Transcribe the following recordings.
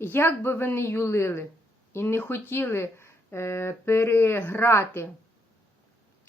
як би ви не юлили і не хотіли е, переграти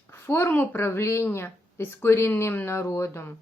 форму правління з корінним народом,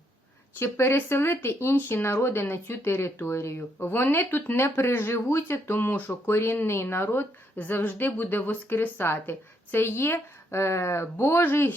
чи переселити інші народи на цю територію. Вони тут не приживуться, тому що корінний народ завжди буде воскресати. Це є е, Божий,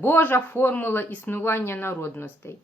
Божа формула існування народностей.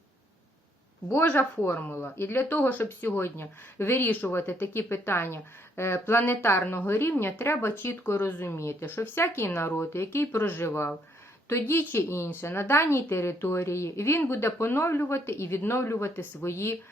Божа формула. І для того, щоб сьогодні вирішувати такі питання е, планетарного рівня, треба чітко розуміти, що всякий народ, який проживав тоді чи інше на даній території, він буде поновлювати і відновлювати свої,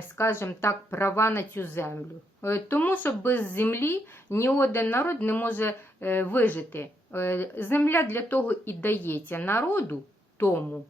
скажімо так, права на цю землю. Е, Тому що без землі ні один народ не може е, вижити. Е, Земля для того і дається народу тому, е,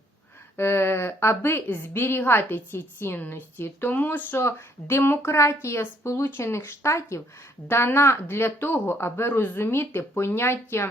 аби зберігати ці цінності, тому що демократія Сполучених Штатів дана для того, аби розуміти поняття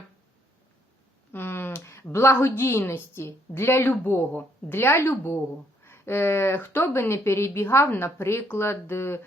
благодійності для любого. Для любого. Е, Хто би не перебігав, наприклад, е,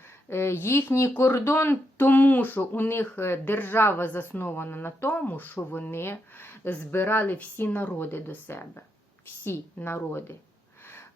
їхній кордон, тому що у них е, держава заснована на тому, що вони збирали всі народи до себе. Всі народи.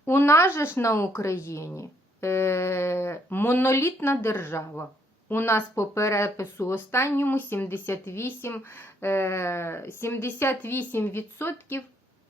У нас же ж на Україні е, монолітна держава. У нас по перепису останньому 78, е, 78%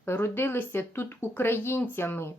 родилися тут українцями.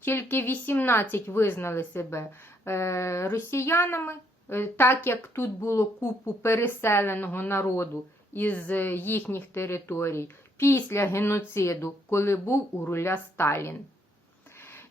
Тільки 18 визнали себе е, росіянами, е, так як тут було купу переселеного народу із е, їхніх територій після геноциду, коли був у руля Сталін.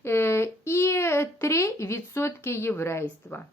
Е, І 3% єврейства.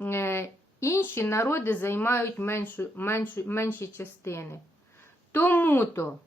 Е, Інші народи займають меншу, меншу, менші частини. Тому-то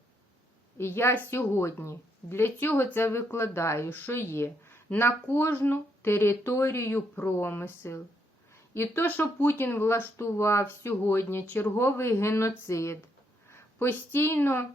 я сьогодні для цього це викладаю, що є на кожну територію промисел. І то, що Путін влаштував сьогодні черговий геноцид, постійно,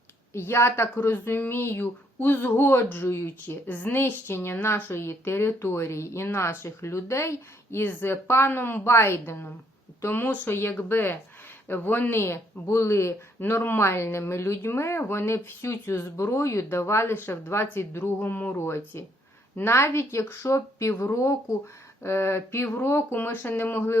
я так розумію, узгоджуючи знищення нашої території і наших людей із паном Байденом. Тому що якби вони були нормальними людьми, вони всю цю зброю давали ще в 22-му році. Навіть якщо півроку, е, півроку ми ще не могли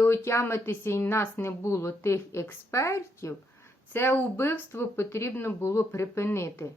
отямитися і нас не було тих експертів, це убивство потрібно було припинити.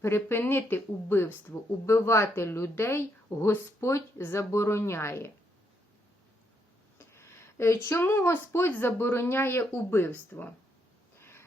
Припинити убивство, убивати людей Господь забороняє. Е, Чому Господь забороняє убивство?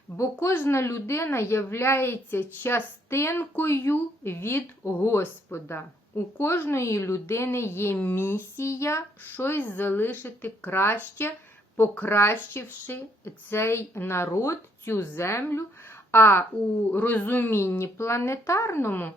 Бо кожна людина являється частинкою від Господа. У кожної людини є місія щось залишити краще, покращивши цей народ, цю землю, а у розумінні планетарному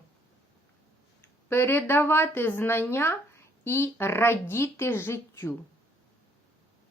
передавати знання і радіти життю.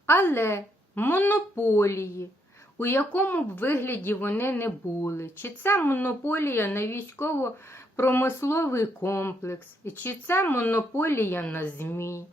Але монополії, у якому б вигляді вони не були, чи це монополія на військово-промисловий комплекс, чи це монополія на ЗМІ,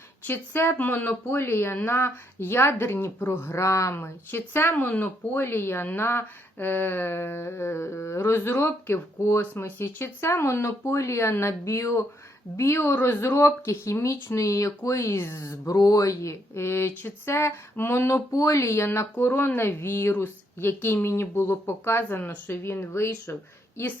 чи це монополія на ядерні програми, чи це монополія на е, розробки в космосі, чи це монополія на біо біорозробки хімічної якоїсь зброї, е, чи це монополія на коронавірус, який мені було показано, що він вийшов із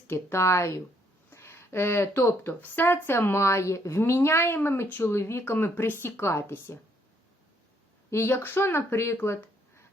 Китаю. Е, Тобто, все це має вміняємими чоловіками присікатися. І якщо, наприклад,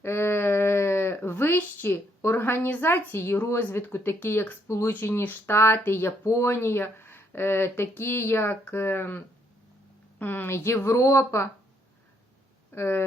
е, вищі організації розвитку, такі як Сполучені Штати, Японія, е, такі як Європа,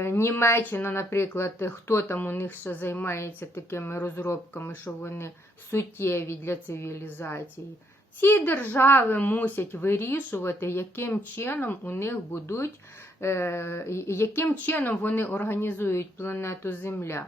Німеччина, наприклад, хто там у них ще займається такими розробками, що вони суттєві для цивілізації. Ці держави мусять вирішувати, яким чином у них будуть, е, яким чином вони організують планету Земля.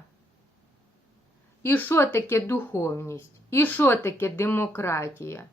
І що таке духовність? І що таке демократія?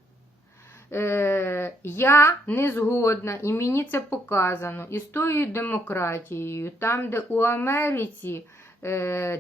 е, я не згодна, і мені це показано, із тою демократією, там, де у Америці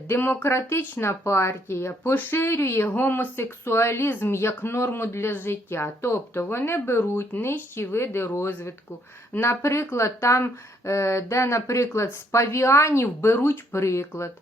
демократична партія поширює гомосексуалізм як норму для життя. Тобто вони беруть нижчі види розвитку. Наприклад, там, е, де, наприклад, з павіанів беруть приклад.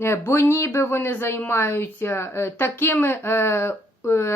Е, Бо ніби вони займаються е, такими е, е,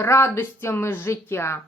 радостями життя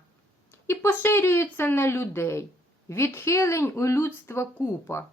і поширюються на людей. Відхилень у людства купа.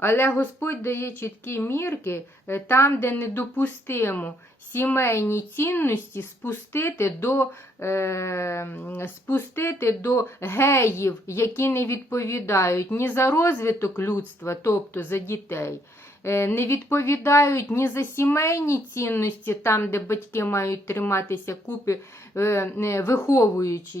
Але Господь дає чіткі мірки е, там, де недопустимо сімейні цінності спустити до, е, спустити до геїв, які не відповідають ні за розвиток людства, тобто за дітей, е, не відповідають ні за сімейні цінності, там, де батьки мають триматися купи, е, е, виховуючи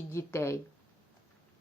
дітей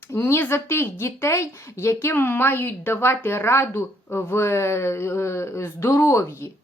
ні за тих дітей, яким мають давати раду в е, здоров'ї.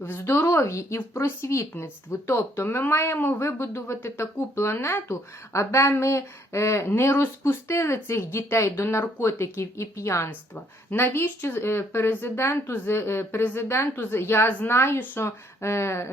В здоров'ї і в просвітництві. Тобто ми маємо вибудувати таку планету, аби ми е, не розпустили цих дітей до наркотиків і п'янства. Навіщо е, президенту, е, президенту я знаю, що,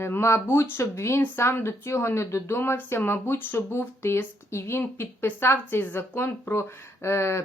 мабуть, щоб він сам до цього не додумався, мабуть, що був тиск, і він підписав цей закон про,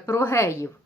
про геїв.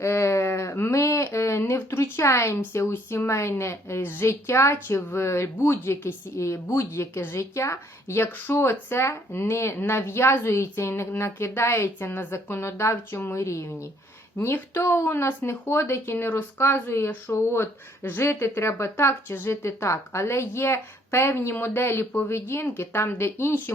Е, Ми е, не втручаємося у сімейне е, життя чи в будь-яке, будь-яке життя, якщо це не нав'язується і не накидається на законодавчому рівні. Ніхто у нас не ходить і не розказує, що от жити треба так чи жити так. Але є певні моделі поведінки, там, де інші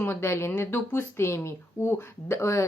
моделі недопустимі у,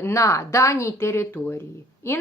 на даній території.